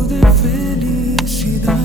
de felicidad.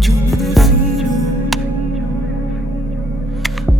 Yo me defino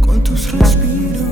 con tus respiros.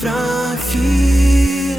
Frágil,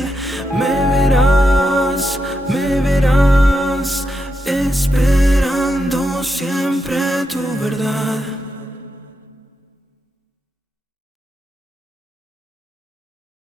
me verás, me verás, esperando siempre tu verdad.